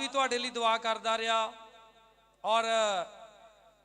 ਵੀ ਤੁਹਾਡੇ ਲਈ ਦੁਆ ਕਰਦਾ ਰਿਹਾ। ਔਰ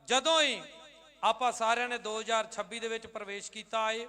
ਜਦੋਂ ਹੀ ਆਪਾਂ ਸਾਰਿਆਂ ਨੇ 2026 ਦੇ ਵਿੱਚ ਪ੍ਰਵੇਸ਼ ਕੀਤਾ ਏ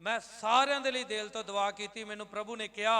ਮੈਂ ਸਾਰਿਆਂ ਦੇ ਲਈ ਦਿਲ ਤੋਂ ਦੁਆ ਕੀਤੀ। ਮੈਨੂੰ ਪ੍ਰਭੂ ਨੇ ਕਿਹਾ,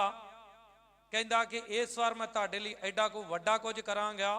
ਕਹਿੰਦਾ ਕਿ ਇਸ ਵਾਰ ਮੈਂ ਤੁਹਾਡੇ ਲਈ ਐਡਾ ਕੋ ਵੱਡਾ ਕੁਝ ਕਰਾਂਗਾ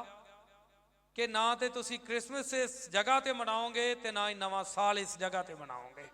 ਕਿ ਨਾ ਤੇ ਤੁਸੀਂ ਕ੍ਰਿਸਮਸ ਇਸ ਜਗ੍ਹਾ ਤੇ ਮਨਾਓਗੇ ਤੇ ਨਾ ਹੀ ਨਵਾਂ ਸਾਲ ਇਸ ਜਗ੍ਹਾ ਤੇ ਮਨਾਓਗੇ।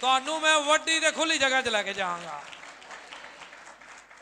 ਤੁਹਾਨੂੰ ਮੈਂ ਵੱਡੀ ਤੇ ਖੁੱਲੀ ਜਗ੍ਹਾ 'ਚ ਲੈ ਕੇ ਜਾਵਾਂਗਾ।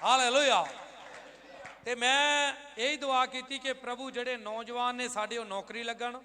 ਹਾਲੇਲੂਇਆ। ਤੇ ਮੈਂ ਇਹੀ ਦੁਆ ਕੀਤੀ ਕਿ ਪ੍ਰਭੂ ਜਿਹੜੇ ਨੌਜਵਾਨ ਨੇ ਸਾਡੇ ਉਹ ਨੌਕਰੀ ਲੱਗਣ,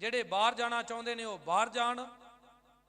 ਜਿਹੜੇ ਬਾਹਰ ਜਾਣਾ ਚਾਹੁੰਦੇ ਨੇ ਉਹ ਬਾਹਰ ਜਾਣ।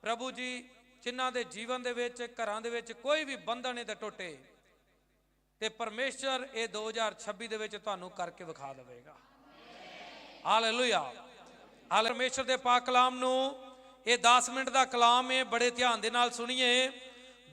ਪ੍ਰਭੂ ਜੀ, ਜਿਨ੍ਹਾਂ ਦੇ ਜੀਵਨ ਦੇ ਵਿੱਚ, ਘਰਾਂ ਦੇ ਵਿੱਚ ਕੋਈ ਵੀ ਬੰਧਨ ਇਹਦੇ ਟੁੱਟੇ, ਤੇ ਪਰਮੇਸ਼ਰ ਇਹ 2026 ਦੇ ਵਿੱਚ ਤੁਹਾਨੂੰ ਕਰਕੇ ਵਿਖਾ ਦੇਵੇਗਾ। ਹਾਲੇਲੂਇਆ। ਹਾਲੇ ਪਰਮੇਸ਼ਰ ਦੇ ਪਾਕ ਕਲਾਮ ਨੂੰ ਇਹ 10 ਮਿੰਟ ਦਾ ਕਲਾਮ ਹੈ ਬੜੇ ਧਿਆਨ ਦੇ ਨਾਲ ਸੁਣੀਏ।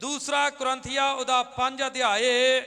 ਦੂਸਰਾ ਕੁਰੰਥੀਆ ਉਹਦਾ 5 ਅਧਿਆਏ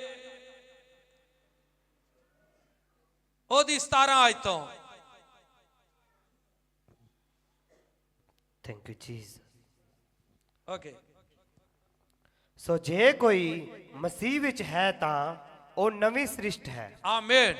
ਉਹਦੀ 17 ਆਇਤ ਤੋਂ। Thank you Jesus okay so ਜੇ ਕੋਈ ਮਸੀਹ ਵਿੱਚ ਹੈ ਤਾਂ ਉਹ ਨਵੀਂ ਸ੍ਰਿਸ਼ਟ ਹੈ। ਆਮੀਨ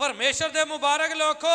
ਪਰਮੇਸ਼ਰ ਦੇ ਮੁਬਾਰਕ ਲੋਕੋ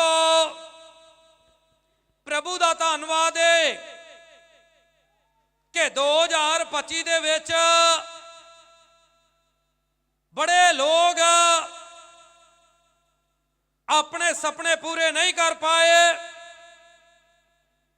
ਪ੍ਰਭੂ ਦਾ ਧੰਨਵਾਦ ਏ ਕਿ 2025 ਦੇ ਵਿੱਚ ਬੜੇ ਲੋਕ ਆਪਣੇ ਸੁਪਨੇ ਪੂਰੇ ਨਹੀਂ ਕਰ ਪਾਏ।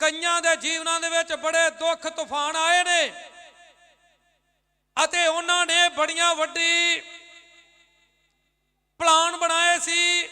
ਕਈਆਂ ਦੇ ਜੀਵਨਾਂ ਦੇ ਵਿੱਚ ਬੜੇ ਦੁੱਖ ਤੂਫਾਨ ਆਏ ਨੇ। ਅਤੇ ਉਹਨਾਂ ਨੇ ਬੜੀਆਂ ਵੱਡੀ ਪਲਾਨ ਬਣਾਏ ਸੀ।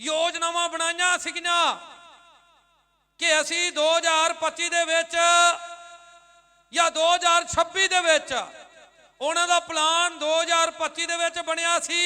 ਯੋਜਨਾਵਾਂ ਬਣਾਈਆਂ ਸੀਗੀਆਂ ਕਿ ਅਸੀਂ 2025 ਦੇ ਵਿੱਚ ਜਾਂ 2026 ਦੇ ਵਿੱਚ ਉਹਨਾਂ ਦਾ ਪਲਾਨ 2025 ਦੇ ਵਿੱਚ ਬਣਿਆ ਸੀ।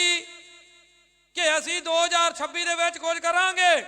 ਕਿ ਅਸੀਂ 2026 ਦੇ ਵਿੱਚ ਕੁਝ ਕਰਾਂਗੇ।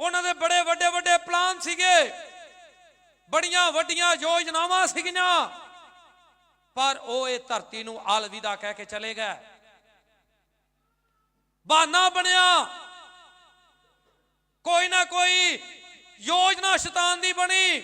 ਉਹਨਾਂ ਦੇ ਬੜੇ ਵੱਡੇ ਵੱਡੇ ਪਲਾਨ ਸੀਗੇ। ਬੜੀਆਂ ਵੱਡੀਆਂ ਯੋਜਨਾਵਾਂ ਸੀਗੀਆਂ। ਪਰ ਉਹ ਇਹ ਧਰਤੀ ਨੂੰ ਅਲਵਿਦਾ ਕਹਿ ਕੇ ਚਲੇ ਗਏ। ਬਹਾਨਾ ਬਣਿਆ। ਕੋਈ ਨਾ ਕੋਈ ਯੋਜਨਾ ਸ਼ੈਤਾਨ ਦੀ ਬਣੀ।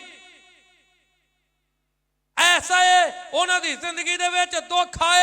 ਐਸਾ ਹੈ ਉਹਨਾਂ ਦੀ ਜ਼ਿੰਦਗੀ ਦੇ ਵਿੱਚ ਦੁੱਖ ਆਏ।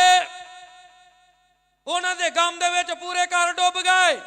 ਗਮ ਪੂਰੇ ਘਰ ਡੁੱਬ ਗਏ।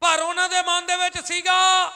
ਪਰ ਉਹਨਾਂ ਦੇ ਮਨ ਦੇ ਵਿੱਚ ਸੀਗਾ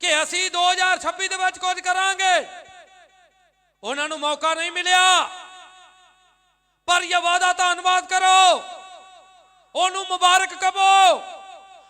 ਕਿ ਅਸੀਂ 2026 ਦੇ ਵਿੱਚ ਕੁਝ ਕਰਾਂਗੇ। ਉਹਨਾਂ ਨੂੰ ਮੌਕਾ ਨਹੀਂ ਮਿਲਿਆ। ਪਰ ਯਹੋਵਾ ਦਾ ਧੰਨਵਾਦ ਕਰੋ। ਉਹਨੂੰ ਮੁਬਾਰਕ ਕਹੋ।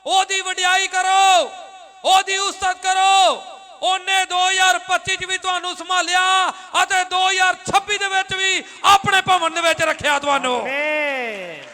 ਉਹਦੀ ਵਡਿਆਈ ਕਰੋ। ਉਹਦੀ ਉਸਤਤ ਕਰੋ। ਉਹਨੇ 2025 ਚ ਵੀ ਤੁਹਾਨੂੰ ਸੰਭਾਲਿਆ ਅਤੇ 2026 ਦੇ ਵਿੱਚ ਵੀ ਆਪਣੇ ਭਵਨ ਦੇ ਵਿੱਚ ਰੱਖਿਆ ਤੁਹਾਨੂੰ। ਆਮੇਨ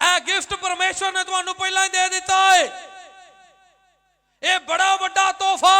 ਇਹ ਗਿਫਟ ਪਰਮੇਸ਼ਵਰ ਨੇ ਤੁਹਾਨੂੰ ਪਹਿਲਾਂ ਹੀ ਦੇ ਦਿੱਤਾ ਹੈ ਇਹ ਬੜਾ ਵੱਡਾ ਤੋਹਫਾ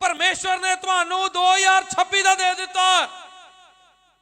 ਪਰਮੇਸ਼ਵਰ ਨੇ ਤੁਹਾਨੂੰ 2026 ਦਾ ਦੇ ਦਿੱਤਾ।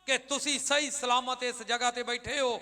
ਕਿ ਤੁਸੀਂ ਸਹੀ ਸਲਾਮਤ ਇਸ ਜਗ੍ਹਾ ਤੇ ਬੈਠੇ ਹੋ।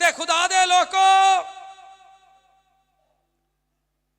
ਤੇ ਖੁਦਾ ਦੇ ਲੋਕੋ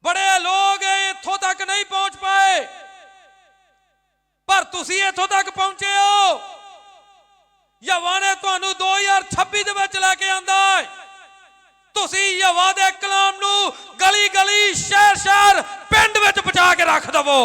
ਬੜੇ ਲੋਕ ਇੱਥੋਂ ਤੱਕ ਨਹੀਂ ਪਹੁੰਚ ਪਾਏ ਪਰ ਤੁਸੀਂ ਇੱਥੋਂ ਤੱਕ ਪਹੁੰਚੇ ਹੋ? ਯਵਾ ਨੇ ਤੁਹਾਨੂੰ 2026 ਦੇ ਵਿੱਚ ਲੈ ਕੇ ਆਂਦਾ ਹੈ। ਤੁਸੀਂ ਯਵਾ ਦੇ ਕਲਾਮ ਨੂੰ ਗਲੀ ਗਲੀ ਸ਼ਹਿਰ ਸ਼ਹਿਰ ਪਿੰਡ ਵਿੱਚ ਪਹੁੰਚਾ ਕੇ ਰੱਖ ਦਵੋ।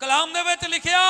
ਕਲਾਮ ਦੇ ਵਿੱਚ ਲਿਖਿਆ,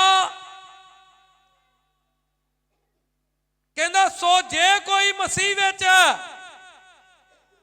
ਕਹਿੰਦਾ, ਸੋ ਜੇ ਕੋਈ ਮਸੀਹ ਵਿੱਚ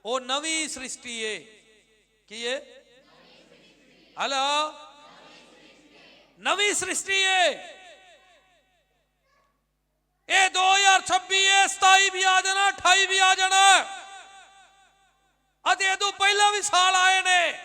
ਉਹ ਨਵੀਂ ਸ੍ਰਿਸ਼ਟੀ ਏ। ਕੀ ਏ? ਹਲੋ ਨਵੀਂ ਸ੍ਰਿਸ਼ਟੀ ਏ। ਇਹ 2026 ਏ 27 ਵੀ ਆ ਜਾਣਾ 28 ਵੀ ਆ ਜਾਣਾ। ਅਤੇ ਇਹ ਤੋਂ ਪਹਿਲਾਂ ਵੀ ਸਾਲ ਆਏ ਨੇ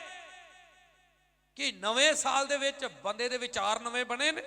ਕਿ ਨਵੇਂ ਸਾਲ ਦੇ ਵਿੱਚ ਬੰਦੇ ਦੇ ਵਿਚਾਰ ਨਵੇਂ ਬਣੇ ਨੇ।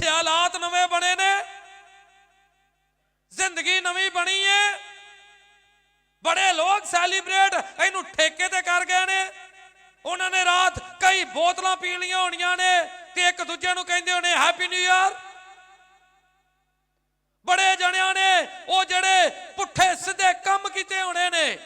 ਖਿਆਲਾਤ ਨਵੇਂ ਬਣੇ ਨੇ। ਜ਼ਿੰਦਗੀ ਨਵੀਂ ਬਣੀ ਏ। ਸੈਲੀਬ੍ਰੇਟ ਇਹਨੂੰ ਠੇਕੇ ਤੇ ਕਰ ਗਏ ਨੇ। ਉਹਨਾਂ ਨੇ ਰਾਤ ਕਈ ਬੋਤਲਾਂ ਪੀ ਲਈਆਂ ਹੋਣੀਆਂ ਨੇ ਤੇ ਇੱਕ ਦੂਜੇ ਨੂੰ ਕਹਿੰਦੇ ਹੋਣੇ ਹੈਪੀ ਨਿਊ ਇਅਰ ਬੜੇ ਜਣਿਆਂ ਨੇ ਉਹ ਜਿਹੜੇ ਪੁੱਠੇ ਸਿੱਧੇ ਕੰਮ ਕੀਤੇ ਹੋਣੇ ਨੇ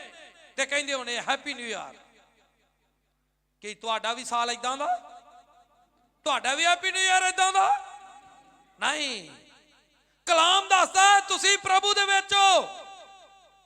ਤੇ ਕਹਿੰਦੇ ਹੋਣੇ ਹੈਪੀ ਨਿਊ ਇਅਰ ਕੀ ਤੁਹਾਡਾ ਵੀ ਸਾਲ ਇਦਾਂ ਦਾ? ਤੁਹਾਡਾ ਵੀ ਹੈਪੀ ਨਿਊ ਇਅਰ ਇਦਾਂ ਦਾ? ਨਹੀਂ। ਕਲਾਮ ਦੱਸਦਾ ਤੁਸੀਂ ਪ੍ਰਭੂ ਦੇ ਵਿੱਚ ਹੋ।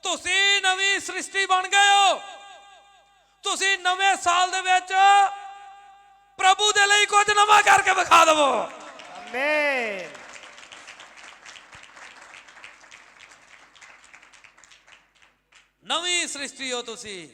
ਤੁਸੀਂ ਨਵੀਂ ਸ੍ਰਿਸ਼ਟੀ ਬਣ ਗਏ ਹੋ। ਤੁਸੀਂ ਨਵੇਂ ਸਾਲ ਦੇ ਵਿੱਚ ਪ੍ਰਭੂ ਦੇ ਲਈ ਕੁਝ ਨਵਾਂ ਕਰਕੇ ਵਿਖਾ ਦੇਵੋ। ਆਮੇਨ ਨਵੀਂ ਸ੍ਰਿਸ਼ਟੀ ਹੋ ਤੁਸੀਂ।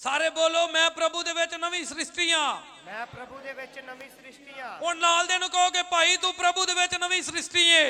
ਸਾਰੇ ਬੋਲੋ ਮੈਂ ਪ੍ਰਭੂ ਦੇ ਵਿੱਚ ਨਵੀਂ ਸ੍ਰਿਸ਼ਟੀ ਹਾਂ। ਮੈਂ ਪ੍ਰਭੂ ਦੇ ਵਿੱਚ ਨਵੀਂ ਸ੍ਰਿਸ਼ਟੀ ਆ ਉਹ ਨਾਲ ਦੇ ਨੂੰ ਕਹੋ ਕਿ ਭਾਈ ਤੂੰ ਪ੍ਰਭੂ ਦੇ ਵਿੱਚ ਨਵੀਂ ਸ੍ਰਿਸ਼ਟੀ ਏ।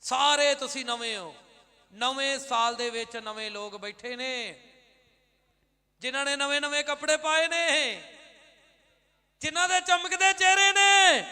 ਸਾਰੇ ਤੁਸੀਂ ਨਵੇਂ ਹੋ। ਨਵੇਂ ਸਾਲ ਦੇ ਵਿੱਚ ਨਵੇਂ ਲੋਕ ਬੈਠੇ ਨੇ। ਜਿਨ੍ਹਾਂ ਨੇ ਨਵੇਂ ਨਵੇਂ ਕੱਪੜੇ ਪਾਏ ਨੇ। ਜਿਨ੍ਹਾਂ ਦੇ ਚਮਕਦੇ ਚਿਹਰੇ ਨੇ।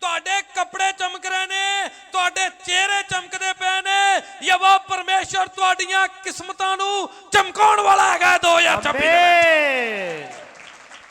ਤੁਹਾਡੇ ਕੱਪੜੇ ਚਮਕ ਰਹੇ ਨੇ। ਤੁਹਾਡੇ ਚਿਹਰੇ ਚਮਕਦੇ ਪਏ ਨੇ। ਯਵਾ ਪਰਮੇਸ਼ਰ ਤੁਹਾਡੀਆਂ ਕਿਸਮਤਾਂ ਨੂੰ ਚਮਕਾਉਣ ਵਾਲਾ ਹੈਗਾ 2026 ਦੇ ਵਿੱਚ।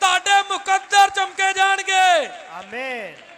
ਤੁਹਾਡੇ ਮੁਕੱਦਰ ਚਮਕੇ ਜਾਣਗੇ। ਆਮੇਨ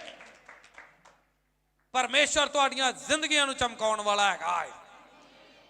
ਪਰਮੇਸ਼ਰ ਤੁਹਾਡੀਆਂ ਜ਼ਿੰਦਗੀਆਂ ਨੂੰ ਚਮਕਾਉਣ ਵਾਲਾ ਹੈਗਾ ਹੈ।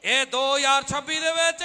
ਇਹ 2026 ਦੇ ਵਿੱਚ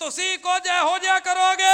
ਤੁਸੀਂ ਕੁਝ ਇਹੋ ਜਿਹਾ ਕਰੋਗੇ,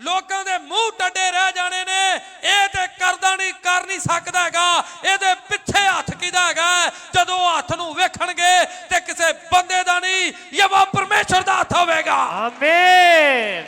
ਲੋਕਾਂ ਦੇ ਮੂੰਹ ਟੱਡੇ ਰਹਿ ਜਾਣੇ ਨੇ, ਇਹ ਤੇ ਕਰਦਾ ਨਹੀਂ ਕਰ ਨਹੀਂ ਸਕਦਾ ਹੈਗਾ। ਇਹਦੇ ਪਿੱਛੇ ਹੱਥ ਕਿਹਦਾ ਹੈਗਾ ਜਦੋਂ ਉਹ ਹੱਥ ਨੂੰ ਵੇਖਣਗੇ ਤੇ ਕਿਸੇ ਬੰਦੇ ਦਾ ਨਹੀਂ ਯਵਾ ਪਰਮੇਸ਼ਰ ਦਾ ਹੱਥ ਹੋਵੇਗਾ। ਆਮੇਨ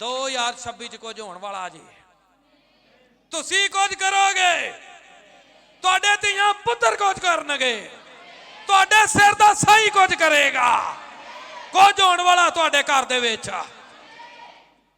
2026 ਚ ਕੁਝ ਹੋਣ ਵਾਲਾ ਜੀ। ਤੁਸੀਂ ਕੁਝ ਕਰੋਗੇ, ਤੁਹਾਡੇ ਧੀਆਂ ਪੁੱਤਰ ਕੁਝ ਕਰਨਗੇ, ਤੁਹਾਡੇ ਸਿਰ ਦਾ ਸਾਈ ਕੁਝ ਕਰੇਗਾ। ਕੁਝ ਹੋਣ ਵਾਲਾ ਤੁਹਾਡੇ ਘਰ ਦੇ ਵਿੱਚ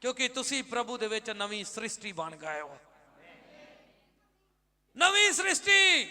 ਕਿਉਂਕਿ ਤੁਸੀਂ ਪ੍ਰਭੂ ਦੇ ਵਿੱਚ ਨਵੀਂ ਸ੍ਰਿਸ਼ਟੀ ਬਣ ਗਏ ਹੋ। ਨਵੀਂ ਸ੍ਰਿਸ਼ਟੀ।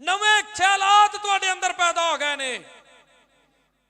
ਨਵੇਂ ਖਿਆਲਾਤ ਤੁਹਾਡੇ ਅੰਦਰ ਪੈਦਾ ਹੋ ਗਏ ਨੇ।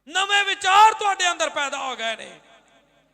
ਨਵੇਂ ਵਿਚਾਰ ਤੁਹਾਡੇ ਅੰਦਰ ਪੈਦਾ ਹੋ ਗਏ ਨੇ।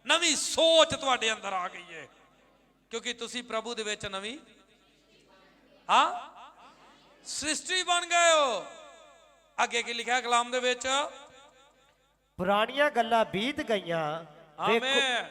ਨਵੀਂ ਸੋਚ ਤੁਹਾਡੇ ਅੰਦਰ ਆ ਗਈ ਹੈ ਕਿਉਂਕਿ ਤੁਸੀਂ ਪ੍ਰਭੂ ਦੇ ਵਿੱਚ ਨਵੀਂ ਹਾਂ? ਸ੍ਰਿਸ਼ਟੀ ਬਣ ਗਏ ਹੋ। ਅੱਗੇ ਕੀ ਲਿਖਿਆ ਕਲਾਮ ਦੇ ਵਿੱਚ? ਪੁਰਾਣੀਆਂ ਗੱਲਾਂ ਬੀਤ ਗਈਆਂ। ਆਮੇਨ।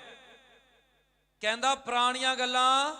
ਕਹਿੰਦਾ ਪੁਰਾਣੀਆਂ ਗੱਲਾਂ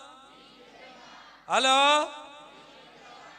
ਹਲੋ?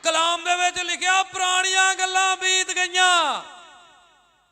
ਕਲਾਮ ਦੇ ਵਿੱਚ ਲਿਖਿਆ ਪੁਰਾਣੀਆਂ ਗੱਲਾਂ ਬੀਤ ਗਈਆਂ।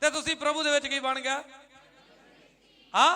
ਤੇ ਤੁਸੀਂ ਪ੍ਰਭੂ ਦੇ ਵਿੱਚ ਕੀ ਬਣ ਗਿਆ ਹਾਂ?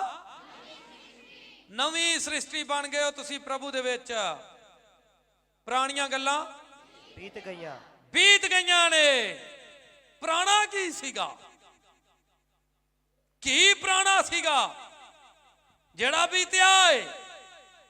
ਨਵੀਂ ਸ੍ਰਿਸ਼ਟੀ ਬਣ ਗਏ ਹੋ ਤੁਸੀਂ ਪ੍ਰਭੂ ਦੇ ਵਿੱਚ। ਪੁਰਾਣੀਆਂ ਗੱਲਾਂ ਬੀਤ ਗਈਆਂ। ਬੀਤ ਗਈਆਂ ਨੇ। ਪੁਰਾਣਾ ਕੀ ਸੀਗਾ? ਕੀ ਪੁਰਾਣਾ ਸੀਗਾ? ਜਿਹੜਾ ਬੀਤਿਆ ਏ।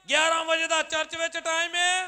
11 ਵਜੇ ਦਾ ਚਰਚ ਵਿੱਚ ਟਾਈਮ ਹੈ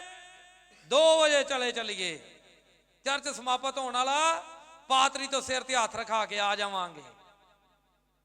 2 ਵਜੇ ਚਲੇ ਚੱਲੀਏ। ਚਰਚ ਸਮਾਪਤ ਹੋਣ ਵਾਲਾ ਪਾਤਰੀ ਤੋਂ ਸਿਰ ਤੇ ਹੱਥ ਰਖਾ ਕੇ ਆ ਜਾਵਾਂਗੇ।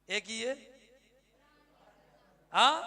ਇਹ ਕੀ ਹੈ ਹਾਂ?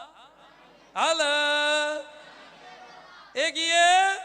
ਹਲ। ਇਹ ਕੀ ਹੈ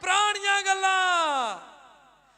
ਪੁਰਾਣੀਆਂ ਗੱਲਾਂ।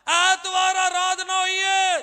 ਐਤਵਾਰਾ ਆਰਾਧਨਾ ਨਾ ਹੋਈਏ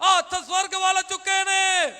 ਹੱਥ ਸਵਰਗ ਵੱਲ ਚੁੱਕੇ ਨੇ।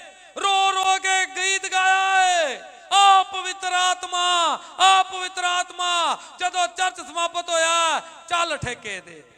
ਰੋ ਰੋ ਕੇ ਗੀਤ ਗਾਇਆ ਏ। ਆ ਪਵਿੱਤਰ ਆਤਮਾ ਆ ਪਵਿੱਤਰ ਆਤਮਾ। ਜਦੋਂ ਚਰਚ ਸਮਾਪਤ ਹੋਇਆ, ਚੱਲ ਠੇਕੇ ਦੇ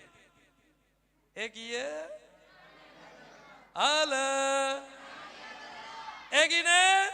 ਇਹ ਕੀ ਏ ਹਲ ਇਹ ਕੀ ਨੇ?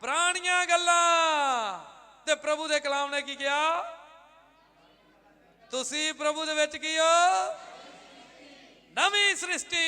ਪੁਰਾਣੀਆਂ ਗੱਲਾਂ। ਤੇ ਪ੍ਰਭੂ ਦੇ ਕਲਾਮ ਨੇ ਕੀ ਕਿਹਾ? ਤੁਸੀਂ ਪ੍ਰਭੂ ਦੇ ਵਿੱਚ ਕੀ ਹੋ? ਨਵੀਂ ਸ੍ਰਿਸ਼ਟੀ।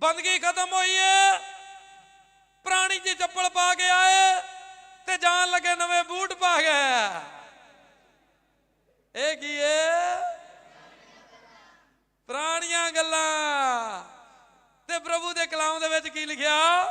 ਬੰਦਗੀ ਖਤਮ ਹੋਈ ਹੈ। ਪੁਰਾਣੀ ਜੀ ਚੱਪਲ ਪਾ ਕੇ ਆਏ ਤੇ ਜਾਣ ਲੱਗੇ ਨਵੇਂ ਬੂਟ ਪਾ ਗਏ ਇਹ ਕੀ ਹੈ? ਪੁਰਾਣੀਆਂ ਗੱਲਾਂ। ਤੇ ਪ੍ਰਭੂ ਦੇ ਕਲਾਮ ਦੇ ਵਿੱਚ ਕੀ ਲਿਖਿਆ?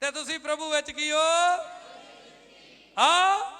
ਤੇ ਤੁਸੀਂ ਪ੍ਰਭੂ ਵਿੱਚ ਕੀ ਹੋ? ਹਾਂ?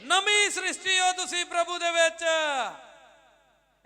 ਨਵੀਂ ਸ੍ਰਿਸ਼ਟੀ ਹੋ ਤੁਸੀਂ ਪ੍ਰਭੂ ਦੇ ਵਿੱਚ।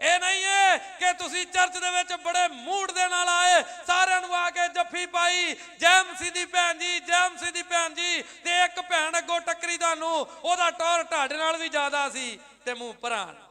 ਇਹ ਨਹੀਂ ਹੈ ਕਿ ਤੁਸੀਂ ਚਰਚ ਦੇ ਵਿੱਚ ਬੜੇ ਮੂਡ ਦੇ ਨਾਲ ਆਏ, ਸਾਰਿਆਂ ਨੂੰ ਆ ਕੇ ਜੱਫੀ ਪਾਈ ਜੈਮਸੀ ਦੀ ਭੈਣ ਜੀ ਜੈਮਸੀ ਦੀ ਭੈਣ ਜੀ, ਤੇ ਇੱਕ ਭੈਣ ਅੱਗੋਂ ਟੱਕਰੀ ਤੁਹਾਨੂੰ, ਉਹਦਾ ਟੌਰ ਤੁਹਾਡੇ ਨਾਲ ਵੀ ਜ਼ਿਆਦਾ ਸੀ, ਤੇ ਮੂੰਹ ਭਰਾਂ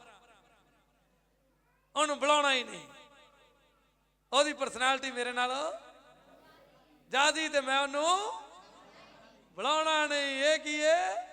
ਉਹਨੂੰ ਬੁਲਾਉਣਾ ਹੀ ਨਹੀਂ। ਉਹਦੀ ਪਰਸਨੈਲਿਟੀ ਮੇਰੇ ਨਾਲ ਜਾਦੀ ਤੇ ਮੈਂ ਉਹਨੂੰ ਬੁਲਾਉਣਾ ਨਹੀਂ। ਇਹ ਕੀ ਹੈ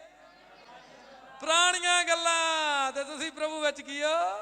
ਪੁਰਾਣੀਆਂ ਗੱਲਾਂ। ਤੇ ਤੁਸੀਂ ਪ੍ਰਭੂ ਵਿੱਚ ਕੀ ਹੋ?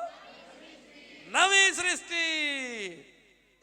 ਨਵੀਂ ਸ੍ਰਿਸ਼ਟੀ।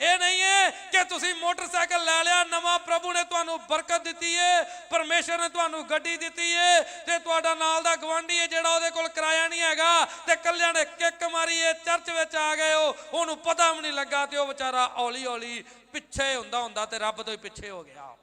ਇਹ ਨਹੀਂ ਹੈ ਕਿ ਤੁਸੀਂ ਮੋਟਰਸਾਈਕਲ ਲੈ ਲਿਆ, ਨਵਾਂ ਪ੍ਰਭੂ ਨੇ ਤੁਹਾਨੂੰ ਬਰਕਤ ਦਿੱਤੀ ਹੈ ਪਰਮੇਸ਼ਰ ਨੇ ਤੁਹਾਨੂੰ ਗੱਡੀ ਦਿੱਤੀ ਹੈ ਤੇ ਤੁਹਾਡਾ ਨਾਲ ਦਾ ਗਵਾਂਢੀ ਹੈ ਜਿਹੜਾ ਉਹਦੇ ਕੋਲ ਕਿਰਾਇਆ ਨਹੀਂ ਹੈਗਾ, ਤੇ ਕੱਲਿਆਂ ਨੇ ਕਿੱਕ ਮਾਰੀ ਹੈ ਚਰਚ ਵਿੱਚ ਆ ਗਏ ਹੋ ਉਹਨੂੰ ਪਤਾ ਵੀ ਨਹੀਂ ਲੱਗਾ ਤੇ ਉਹ ਵਿਚਾਰਾ ਹੌਲੀ ਹੌਲੀ ਪਿੱਛੇ ਹੁੰਦਾ ਹੁੰਦਾ ਤੇ ਰੱਬ ਤੋਂ ਹੀ ਪਿੱਛੇ ਹੋ ਗਿਆ।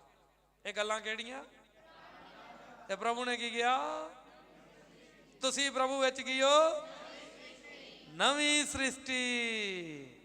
ਇਹ ਗੱਲਾਂ ਕਿਹੜੀਆਂ? ਤੇ ਪ੍ਰਭੂ ਨੇ ਕੀ ਕਿਹਾ? ਤੁਸੀਂ ਪ੍ਰਭੂ ਵਿੱਚ ਕੀ ਹੋ? ਨਵੀਂ ਸ੍ਰਿਸ਼ਟੀ।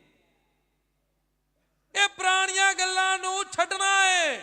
ਇਹ ਪੁਰਾਣੀਆਂ ਗੱਲਾਂ ਨੂੰ ਛੱਡਣਾ ਏ।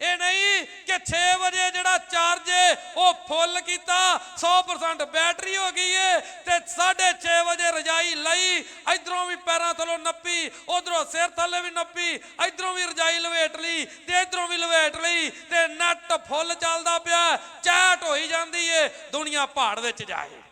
ਇਹ ਨਹੀਂ ਕਿ 6 ਵਜੇ ਜਿਹੜਾ ਚਾਰਜ ਏ, ਉਹ ਫੁੱਲ ਕੀਤਾ 100% ਬੈਟਰੀ ਹੋ ਗਈ ਏ ਤੇ 6:30 ਵਜੇ ਰਜਾਈ ਲਈ, ਇਧਰੋਂ ਵੀ ਪੈਰਾਂ ਥੱਲੋਂ ਨੱਪੀ, ਉਧਰੋਂ ਸਿਰ ਥੱਲੇ ਵੀ ਨੱਪੀ, ਇਧਰੋਂ ਵੀ ਰਜਾਈ ਲਵੇਟ ਲਈ ਤੇ ਇਧਰੋਂ ਵੀ ਲਵੇਟ ਲਈ ਤੇ ਨੱਟ ਫੁੱਲ ਚੱਲਦਾ ਪਿਆ ਚੈਟ ਹੋਈ ਜਾਂਦੀ ਏ, ਦੁਨੀਆ ਪਹਾੜ ਵਿੱਚ ਜਾਏ।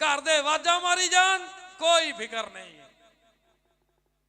ਘਰ ਦੇ ਆਵਾਜ਼ਾਂ ਮਾਰੀ ਜਾਣ, ਕੋਈ ਫਿਕਰ ਨਹੀਂ।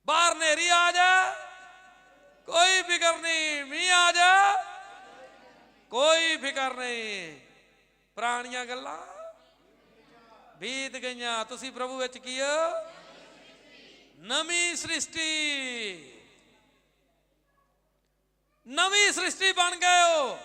ਬਾਹਰ ਨੇਰੀ ਆ ਜਾ। ਕੋਈ ਫਿਕਰ ਨਹੀਂ, ਮੀਂਹ ਆ ਜਾ। ਕੋਈ ਫਿਕਰ ਨਹੀਂ। ਪੁਰਾਣੀਆਂ ਗੱਲਾਂ ਬੀਤ ਗਈਆਂ। ਤੁਸੀਂ ਪ੍ਰਭੂ ਵਿੱਚ ਕੀ ਹੋ? ਨਵੀਂ ਸ੍ਰਿਸ਼ਟੀ। ਨਵੀਂ ਸ੍ਰਿਸ਼ਟੀ ਬਣ ਗਏ ਹੋ।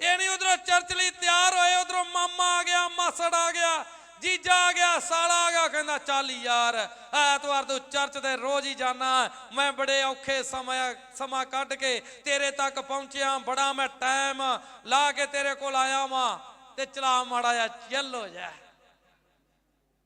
ਇਹ ਨਹੀਂ ਉਧਰੋਂ ਚਰਚ ਲਈ ਤਿਆਰ ਹੋਏ, ਉਧਰੋਂ ਮਾਮਾ ਆ ਗਿਆ, ਮਾਸੜ ਆ ਗਿਆ। ਜੀਜਾ ਆ ਗਿਆ, ਸਾਲਾ ਆ ਗਿਆ ਕਹਿੰਦਾ, ਚੱਲ ਯਾਰ, ਐਤਵਾਰ ਤੂੰ ਚਰਚ ਤੇ ਰੋਜ਼ ਹੀ ਜਾਣਾ ਮੈਂ ਬੜੇ ਔਖੇ ਸਮਾਂ ਸਮਾਂ ਕੱਢ ਕੇ ਤੇਰੇ ਤੱਕ ਪਹੁੰਚਿਆ, ਬੜਾ ਮੈਂ ਟਾਈਮ ਲਾ ਕੇ ਤੇਰੇ ਕੋਲ ਆਇਆ ਵਾਂ, ਤੇ ਚਲਾ ਮਾੜਾ ਜਾ ਚੱਲ ਹੋ ਜਾ।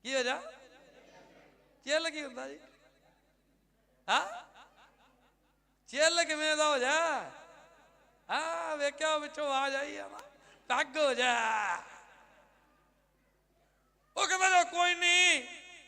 ਕੀ ਹੋ ਜਾ? ਚੱਲ ਕੀ ਹੁੰਦਾ ਜੀ? ਹਾਂ? ਚੱਲ ਕਿਵੇਂ ਦਾ ਹੋ ਜਾ? ਆ ਵੇਖਿਆ ਵਿੱਚੋਂ ਆ ਜਾਈ ਆ ਨਾ, ਟੱਗ ਹੋ ਜਾ। ਉਹ ਕਹਿੰਦਾ ਜੋ ਕੋਈ ਨਹੀਂ।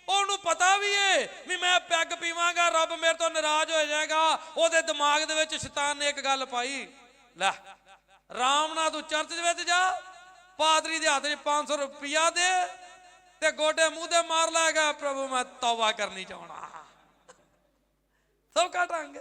ਉਹਨੂੰ ਪਤਾ ਵੀ ਏ ਵੀ ਮੈਂ ਪੈਗ ਪੀਵਾਂਗਾ, ਰੱਬ ਮੇਰੇ ਤੋਂ ਨਾਰਾਜ਼ ਹੋ ਜਾਏਗਾ। ਉਹਦੇ ਦਿਮਾਗ ਦੇ ਵਿੱਚ ਸ਼ੈਤਾਨ ਨੇ ਇੱਕ ਗੱਲ ਪਾਈ। ਲੈ, ਰਾਮ ਨਾਲ ਤੂੰ ਚਰਚ ਦੇ ਵਿੱਚ ਜਾ, ਪਾਦਰੀ ਦੇ ਹੱਥ 'ਚ 500 ਰੁਪਇਆ ਦੇ ਤੇ ਗੋਡੇ ਮੂੰਹ ਤੇ ਮਾਰ ਲਾਗਾ ਪ੍ਰਭੂ, ਮੈਂ ਤੌਬਾ ਕਰਨੀ ਚਾਹਣਾ ਸੌਕਾ ਢੰਗ।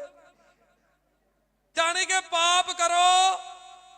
ਜਾਣੀ ਕਿ ਪਾਪ ਕਰੋ।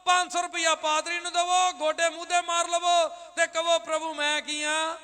500 ਰੁਪਇਆ ਪਾਦਰੀ ਨੂੰ ਦਵੋ, ਗੋਡੇ ਮੂੰਹ ਮਾਰ ਲਵੋ ਤੇ ਕਹੋ, ਪ੍ਰਭੂ, ਮੈਂ ਕੀ ਆ?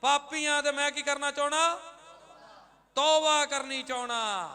ਪਾਪੀਆਂ ਤੇ ਮੈਂ ਕੀ ਕਰਨਾ ਚਾਹਣਾ ਤੌਬਾ ਕਰਨੀ ਚਾਹਣਾ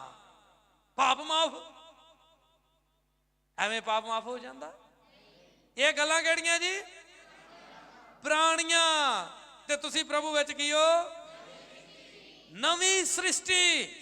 ਪਾਪ ਮਾਫ। ਐਵੇਂ ਪਾਪ ਮਾਫ ਹੋ ਜਾਂਦਾ? ਇਹ ਗੱਲਾਂ ਕਿਹੜੀਆਂ ਜੀ? ਪ੍ਰਾਣੀਆਂ। ਤੇ ਤੁਸੀਂ ਪ੍ਰਭੂ ਵਿੱਚ ਕੀ ਹੋ? ਨਵੀਂ ਸ੍ਰਿਸ਼ਟੀ।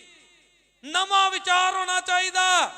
ਨਵਾਂ ਵਿਚਾਰ ਹੋਣਾ ਚਾਹੀਦਾ।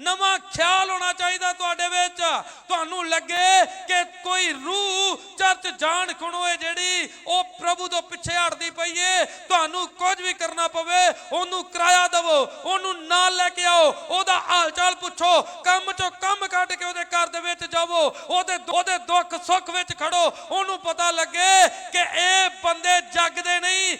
ਨਵਾਂ ਖਿਆਲ ਹੋਣਾ ਚਾਹੀਦਾ ਤੁਹਾਡੇ ਵਿੱਚ। ਤੁਹਾਨੂੰ ਲੱਗੇ ਕਿ ਕੋਈ ਰੂਹ ਚਰਚ ਜਾਣ ਖਣੋਏ ਜਿਹੜੀ ਉਹ ਪ੍ਰਭੂ ਤੋਂ ਪਿੱਛੇ ਹਟਦੀ ਪਈ ਏ। ਤੁਹਾਨੂੰ ਕੁਝ ਵੀ ਕਰਨਾ ਪਵੇ, ਉਹਨੂੰ ਕਿਰਾਇਆ ਦਿਵੋ, ਉਹਨੂੰ ਨਾਲ ਲੈ ਕੇ ਆਓ, ਉਹਦਾ ਹਾਲ ਚਾਲ ਪੁੱਛੋ, ਕੰਮ ਚੋਂ ਕੰਮ ਕੱਢ ਕੇ ਉਹਦੇ ਘਰ ਦੇ ਵਿੱਚ ਜਾਵੋ, ਉਹਦੇ ਉਹਦੇ ਦੁੱਖ ਸੁੱਖ ਵਿੱਚ ਖੜੋ, ਉਹਨੂੰ ਪਤਾ ਲੱਗੇ ਕਿ ਇਹ ਬੰਦੇ ਜੱਗ ਦੇ ਨਹੀਂ,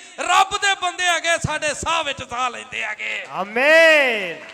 ਰੱਬ ਦੇ ਬੰਦੇ ਹੈਗੇ, ਸਾਡੇ ਸਾਹ ਵਿੱਚ ਸਾਹ ਲੈਂਦੇ ਹੈਗੇ। ਆਮੇਨ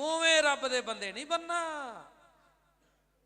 ਉਵੇਂ ਰੱਬ ਦੇ ਬੰਦੇ ਨਹੀਂ ਬੰਨਾ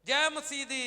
ਜੈ ਮਸੀਹ ਦੀ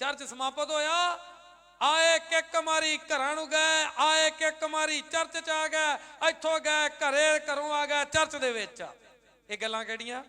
ਚਰਚ ਸਮਾਪਤ ਹੋਇਆ, ਆਏ ਕਿੱਕ ਮਾਰੀ ਘਰਾਂ ਨੂੰ ਗਏ, ਆਏ ਕਿੱਕ ਮਾਰੀ ਚਰਚ ਚ ਆ ਗਏ, ਇੱਥੋਂ ਗਏ, ਘਰੇ ਘਰੋਂ ਆ ਗਏ ਚਰਚ ਦੇ ਵਿੱਚ। ਇਹ ਗੱਲਾਂ ਕਿਹੜੀਆਂ?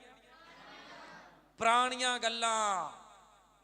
ਪੁਰਾਣੀਆਂ ਗੱਲਾਂ।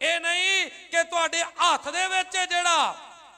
ਇਹ ਨਹੀਂ ਕਿ ਤੁਹਾਡੇ ਹੱਥ ਦੇ ਵਿੱਚ ਜਿਹੜਾ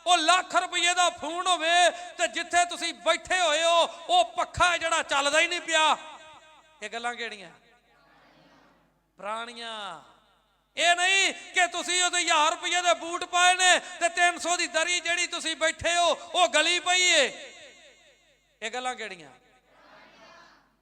ਉਹ ਲੱਖ ਰੁਪਏ ਦਾ ਫੋਨ ਹੋਵੇ ਤੇ ਜਿੱਥੇ ਤੁਸੀਂ ਬੈਠੇ ਹੋਏ ਹੋ, ਉਹ ਪੱਖਾ ਜਿਹੜਾ ਚੱਲਦਾ ਹੀ ਨਹੀਂ ਪਿਆ। ਇਹ ਗੱਲਾਂ ਕਿਹੜੀਆਂ? ਪੁਰਾਣੀਆਂ। ਇਹ ਨਹੀਂ ਕਿ ਤੁਸੀਂ ਉਹਦੇ 1000 ਰੁਪਏ ਦੇ ਬੂਟ ਪਾਏ ਨੇ ਤੇ 300 ਦੀ ਦਰੀ ਜਿਹੜੀ ਤੁਸੀਂ ਬੈਠੇ ਹੋ, ਉਹ ਗਲੀ ਪਈ ਏ। ਇਹ ਗੱਲਾਂ ਕਿਹੜੀਆਂ?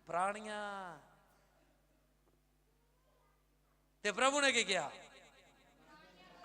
ਪੁਰਾਣੀਆਂ। ਤੇ ਪ੍ਰਭੂ ਨੇ ਕੀ ਕਿਹਾ?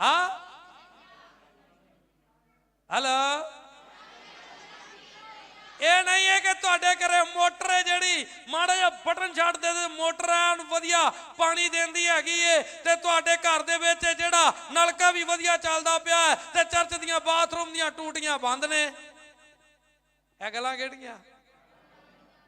ਹਾਂ? ਹਲੋ ਇਹ ਨਹੀਂ ਹੈ ਕਿ ਤੁਹਾਡੇ ਮੋਟਰ ਹੈ ਜਿਹੜੀ। ਮਾੜਾ ਜਿਹਾ ਬਟਨ ਛੱਡ ਦੇ ਤੇ ਮੋਟਰ ਐਨ ਵਧੀਆ ਪਾਣੀ ਦਿੰਦੀ ਹੈਗੀ ਏ। ਤੇ ਤੁਹਾਡੇ ਘਰ ਦੇ ਵਿੱਚ ਜਿਹੜਾ ਨਲਕਾ ਵੀ ਵਧੀਆ ਚੱਲਦਾ ਪਿਆ ਤੇ ਚਰਚ ਦੀਆਂ ਬਾਥਰੂਮ ਦੀਆਂ ਟੂਟੀਆਂ ਬੰਦ ਨੇ। ਇਹ ਗੱਲਾਂ ਕਿਹੜੀਆਂ?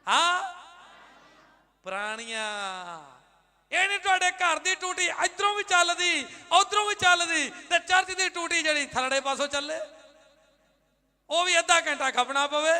ਹਾਂ? ਪੁਰਾਣੀਆਂ। ਇਹ ਨਹੀਂ ਤੁਹਾਡੇ ਘਰ ਦੀ ਟੂਟੀ, ਇਧਰੋਂ ਵੀ ਚੱਲਦੀ, ਉਧਰੋਂ ਵੀ ਚੱਲਦੀ ਤੇ ਚਰਚ ਦੀ ਟੂਟੀ ਜਿਹੜੀ ਥਰੜੇ ਪਾਸੋਂ ਚੱਲੇ। ਉਹ ਵੀ ਅੱਧਾ ਘੰਟਾ ਖਪਣਾ ਪਵੇ।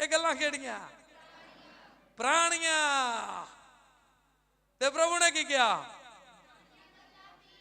ਇਹ ਗੱਲਾਂ ਕਿਹੜੀਆਂ? ਪੁਰਾਣੀਆਂ। ਤੇ ਪ੍ਰਭੂ ਨੇ ਕੀ ਕਿਹਾ?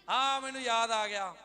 ਆ ਮੈਨੂੰ ਯਾਦ ਆ ਗਿਆ।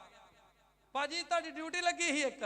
ਭਾਜੀ, ਤੁਹਾਡੀ ਡਿਊਟੀ ਲੱਗੀ ਸੀ ਇੱਕ।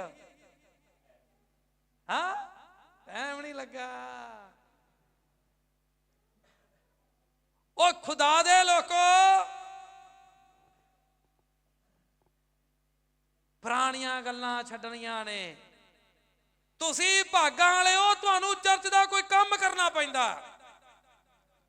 ਹਾਂ? ਟਾਈਮ ਨਹੀਂ ਲੱਗਾ। ਉਹ ਖੁਦਾ ਦੇ ਲੋਕੋ। ਪੁਰਾਣੀਆਂ ਗੱਲਾਂ ਛੱਡਣੀਆਂ ਨੇ। ਤੁਸੀਂ ਭਾਗਾਂ ਵਾਲਿਓ ਤੁਹਾਨੂੰ ਚਰਚ ਦਾ ਕੋਈ ਕੰਮ ਕਰਨਾ ਪੈਂਦਾ।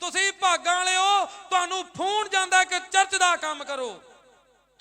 ਤੁਸੀਂ ਭਾਗਾਂ ਵਾਲਿਓ, ਤੁਹਾਨੂੰ ਫੋਨ ਜਾਂਦਾ ਕਿ ਚਰਚ ਦਾ ਕੰਮ ਕਰੋ।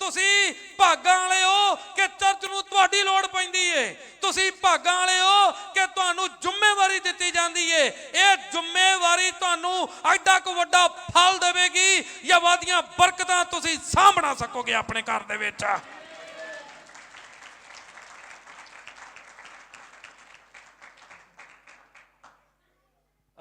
ਤੁਸੀਂ ਭਾਗਾਂ ਵਾਲਿਓ ਕਿ ਚਰਚ ਨੂੰ ਤੁਹਾਡੀ ਲੋੜ ਪੈਂਦੀ ਏ। ਤੁਸੀਂ ਭਾਗਾਂ ਵਾਲਿਓ ਕਿ ਤੁਹਾਨੂੰ ਜ਼ਿੰਮੇਵਾਰੀ ਦਿੱਤੀ ਜਾਂਦੀ ਏ। ਇਹ ਜ਼ਿੰਮੇਵਾਰੀ ਤੁਹਾਨੂੰ ਐਡਾ ਕੁ ਵੱਡਾ ਫਲ ਦੇਵੇਗੀ ਜਾਂ ਵਾਦੀਆਂ ਬਰਕਤਾਂ ਤੁਸੀਂ ਸਾਂਭਣਾ ਸਕੋਗੇ ਆਪਣੇ ਘਰ ਦੇ ਵਿੱਚ।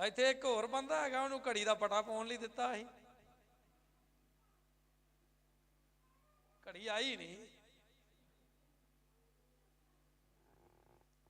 ਇੱਥੇ ਇੱਕ ਹੋਰ ਬੰਦਾ ਹੈਗਾ, ਉਹਨੂੰ ਘੜੀ ਦਾ ਪਟਾ ਪਾਉਣ ਲਈ ਦਿੱਤਾ ਸੀ। ਘੜੀ ਆਈ ਨਹੀਂ।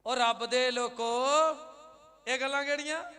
ਉਹ ਰੱਬ ਦੇ ਲੋਕੋ, ਇਹ ਗੱਲਾਂ ਕਿਹੜੀਆਂ?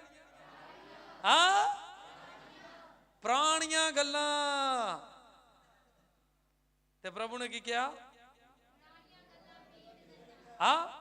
ਹਾਂ? ਪੁਰਾਣੀਆਂ ਗੱਲਾਂ। ਤੇ ਪ੍ਰਭੂ ਨੇ ਕੀ ਕਿਹਾ? ਹਾਂ?